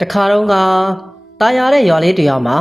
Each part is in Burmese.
တခါတော့ကตายရတဲ့ရွာလေးတစ်ရွာမှာ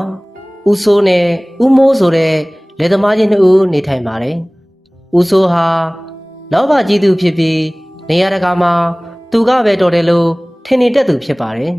ဦးစိုးနဲ့ဦးမိုးဆိုတဲ့လယ်သမားကြီးနှစ်ဦးနေထိုင်ပါတယ်ဦးစိုးဟာလောဘကြီးသူဖြစ်ပြီးနေရာတကာမှာသူကပဲတော်တယ်လို့ထင်နေတတ်သူဖြစ်ပါတယ်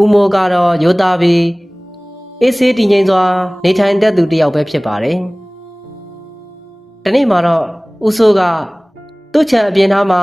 ဦးမိုးကတော့ရိုးသားပြီးအေးဆေးတည်ငြိမ်စွာနေထိုင်တတ်သူတစ်ယောက်ပဲဖြစ်ပါတယ်တနေ့မှာတော့ဦးစိုးကသူ့ခြံအပြင်သားမှာ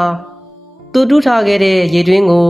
သူတူးထားခဲ့တဲ့ရေတွင်းကို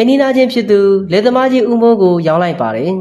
အနီးနားချင်းဖြစ်သူလယ်သမားကြီးဦးမိုးကို ရောင်းလိုက်ပါတယ်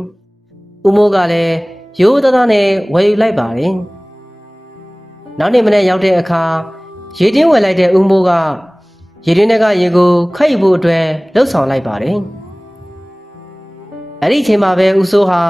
ဦးမိုးကလည်းရိုးသားသားနဲ့ဝယ်ယူလိုက်ပါတယ်နောက်နေ့မနေ့ရောက်တဲ့အခါရေတွင်းဝယ်လိုက်တဲ့ဦးမိုးကရေတွင်းထဲကရေကိုခတ်ယူဖို့အတွက်လှုပ်ဆောင်လိုက်ပါတယ်အဲ့ဒီအချိန်မှာပဲဦးစိုးဟာ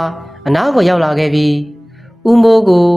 အနားကိုရောက်လာခဲ့ပြီးဦးမိုးကို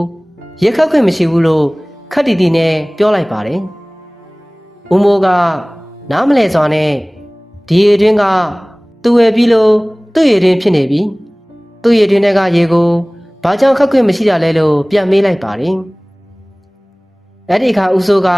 ရေခတ်ခွင့်မရှိဘူးလို့ခတ်တီတီနဲ့ပြောလိုက်ပါတယ်ဦးမိုးကနားမလဲစွာနဲ့ ဒီရေတွင်းကသူ့ဝယ်ပြီးလို့သူ့ရေတွင်းဖြစ်နေပြီသူ့ရေတွင်းထဲကရေကိုဘာကြောင့်ခတ်ခွင့်မရှိတာလဲလို့ပြန်မေးလိုက်ပါတယ်အဲ့ဒီအခါဦးစိုးက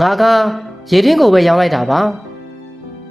ငါကရေတွင်းကိုပဲရောင်းလိုက်တာပါ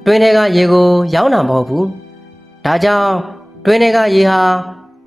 တွင်းထဲကရေကိုရောင်းတာမဟုတ်ဘူးဒါကြောင့်တွင်းထဲကရေဟာ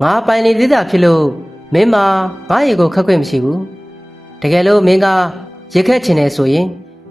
ငါပိုင်နေသေးတာဖြစ်လို့မင်းမငါရေကိုခတ်ခွင့်မရှိဘူးတကယ်လို့မင်းကရေခက်ချင်တယ်ဆိုရင်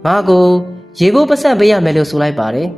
ငါကို ရေဖို့ပတ်စံပေးရမယ်လို့ဆိုလိုက်ပါတယ်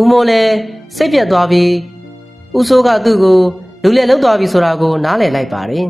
ဦးမိုးလည်းစိတ်ပြတ်သွားပြီးဦးစိုးကသူ့ကိုလူလက်လောက်သွားပြီဆိုတာကိုနားလည်လိုက်ပါတယ်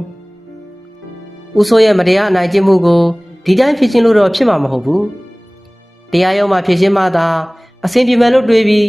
ဦးစိုးရဲ့မတရားအနိုင်ကျင့်မှုကိုဒီတိုင်းဖြစ်ချင်းလို့တော့ဖြစ်မှာမဟုတ်ဘူးတရားရုံးမှာဖြစ်ချင်းမှသာအဆင်ပြေမယ်လို့တွေးပြီး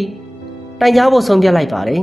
တိုင်ကြားဖို့ဆုံးဖြတ်လိုက်ပါတယ်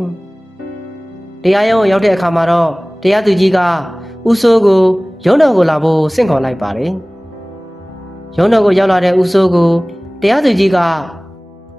တရားရုံးကိုရောက်တဲ့အခါမှာတော့တရားသူကြီးကဦးစိုးကိုရုံးတော်ကိုလာဖို့ဆင့်ခေါ်လိုက်ပါတယ်ရုံးတော်ကိုရောက်လာတဲ့ဦးစိုးကို တရားသူကြီးက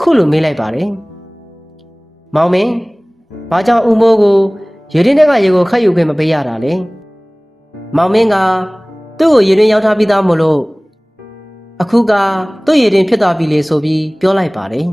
ခုလိုမေးလိုက်ပါတယ်မောင်မင်းဘာကြောင့်ဦးမိုးကိုရေရင်းထဲကရေကိုခတ်ယူခွင့်မပေးရတာလဲမောင်မင်းကသူ့ကိုရေရင်းရောက်ထားပြီးသားမို့လို့အခုကသူ့ရေရင်းဖြစ်သွားပြီလေဆိုပြီးပြောလိုက်ပါတယ်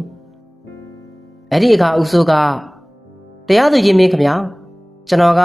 အဲ့ဒီအခါဦးစိုးကတရားသူကြီးမင်းခမညာကျွန်တော်က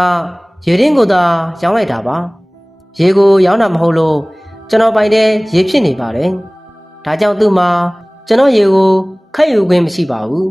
ရေရင်းကိုသာရောင်းလိုက်တာပါရေကိုရောင်းတာမဟုတ်လို့ကျွန်တော်ပိုင်တဲ့ရေဖြစ်နေပါတယ် ဒါကြောင့်သူ့မှာကျွန်တော်ရေကိုခတ်ယူခွင့်မရှိပါဘူး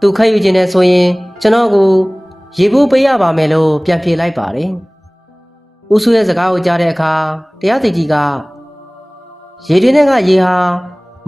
သူခတ်ယူခြင်းနဲ့ဆိုရင်ကျွန်တော်ကိုရေဖို့ပေးရပါမယ်လို့ပြန်ဖြေလိုက်ပါတယ်ဦးစုရဲ့စကားကိုကြားတဲ့အခါတရားသူကြီးကရေတွင်းထဲကရေဟာ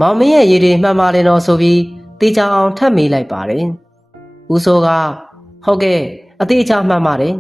မောင်မင်းရဲ့ရေတွေမှန်ပါလေတော့ဆိုပြီးတေချာအောင်ထပ်မေးလိုက်ပါတယ်ဦးစိုးကဟုတ်ကဲ့အသေးချာမှန်ပါတယ်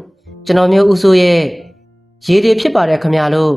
ကျွန်တော်မျိုးဦးစိုးရဲ့ရေတွေဖြစ်ပါတယ်ခမရလို့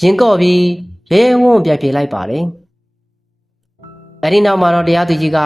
ရင်ကော့ပြီး ရဲရဲဝံ့ဝံ့ပြန်ပြေးလိုက်ပါတယ်။အဲဒီနောက်မှာတော့တရားသူကြီးက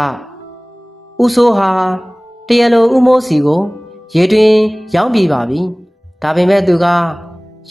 ဦးစိုးဟာတရားလိုဦးမိုးစီကိုရေတွင်ရောင်းပြပါပြီ။ဒါပေမဲ့သူက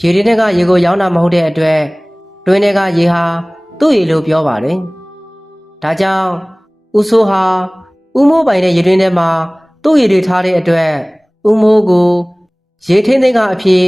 ရေတွင်တွေကရေကိုရောင်းတာမဟုတ်တဲ့အတွက်တွင်းတွေကရေဟာသူ့ရေလို့ပြောပါတယ်။ဒါကြောင့်ဦးစိုးဟာဦးမိုးပိုင်တဲ့ရေတွင်ထဲမှာသူ့ရေတွေထားတဲ့အတွက်ဦးမိုးကိုရေထင်းသိန်းကအဖြစ်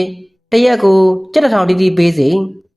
တရက်ကိုကြက်တစ်ထောင်တိတိပေးစီ။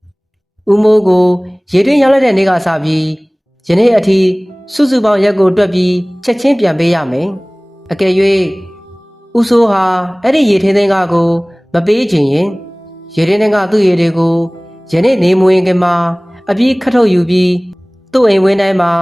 ဦးမိုးကိုရေတွင်းရောက်လိုက်တဲ့နေ့ကစပြီးယနေ့အထိစုစုပေါင်းရက်ကိုတွက်ပြီးချက်ချင်းပြန်ပေးရမယ်။အကယ်၍ဦးစိုးဟာအဲ့ဒီရေထင်းသိန်းကကိုမပေးချင်ရင်ရေထင်းသိန်းကသူ့ရေတွေကိုယနေ့နေမွေးခင်မှာအပြီးခတ်ထုတ်ယူပြီးသူ့အိမ်ဝင်းတိုင်းမှာ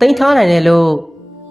တိန်းထားနိုင်တယ်လို့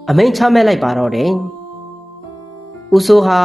အမိန့်ချမှတ်လိုက်ပါတော့တယ်။ဦးစိုးဟာ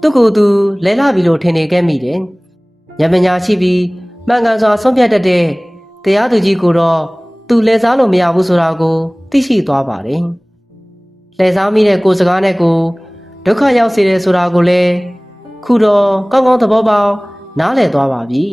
သူ့ကိုယ်သူလဲလာပြီလို့ထင်နေခဲ့မိတယ်။ညမညာရှိပြီး မှန်ကန်စွာဆုံးဖြတ်တတ်တဲ့တရားသူကြီးကိုတော့သူလဲစားလို့မရဘူးဆိုတာကို သိရှိသွားပါတယ်။လဲစားမိတဲ့ကိုယ်စကားနဲ့ကိုဒုက္ခရောက်စေတယ်ဆိုတာကိုလည်းခုတော့ကောင်းကောင်းသဘောပေါက်နားလည်သွားပါပြီ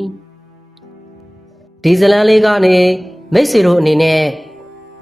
။ဒီဇလန်လေးကနေမိတ်ဆွေတို့အနေနဲ့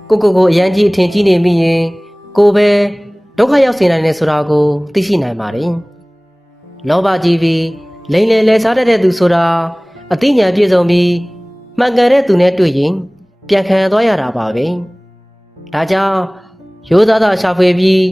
ကိုကိုကိုအရန်ကြီးအထင်ကြီးနေမိရင်ကိုပဲဒုက္ခရောက်စေနိုင်တယ်ဆိုတာကိုသိရှိနိုင်ပါတယ်။လောဘကြီးပြီးလိန်လေလဲစားတတ်တဲ့သူဆိုတာ အသိဉာဏ်ပြည့်စုံပြီးမှန်ကန်တဲ့သူနဲ့တွေ့ရင် ပြန်ခံသွားရတာပါပဲ။ဒါကြောင့်ရိုးသားသားရှာဖွေပြီး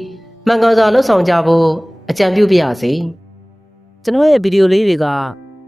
မှန်ကန်စွာလှုပ်ဆောင်ကြဖို့အကြံပြုပါရစေ။ကျွန်တော်ရဲ့ဗီဒီယိုလေးတွေက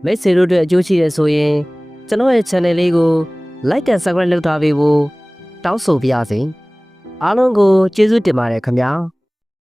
မိတ်ဆွေတို့အတွက်အကျိုးရှိတယ်ဆိုရင် ကျွန်တော်ရဲ့ channel လေးကို like and subscribe လုပ်ထားပေးဖို့တောင်းဆိုပါရစေ။အားလုံးကိုကျေးဇူးတင်ပါတယ်ခင်ဗျာ။